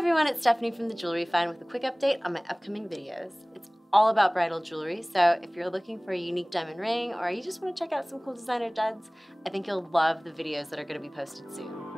everyone, it's Stephanie from The Jewelry Find with a quick update on my upcoming videos. It's all about bridal jewelry, so if you're looking for a unique diamond ring or you just want to check out some cool designer duds, I think you'll love the videos that are going to be posted soon.